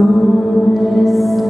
Yes.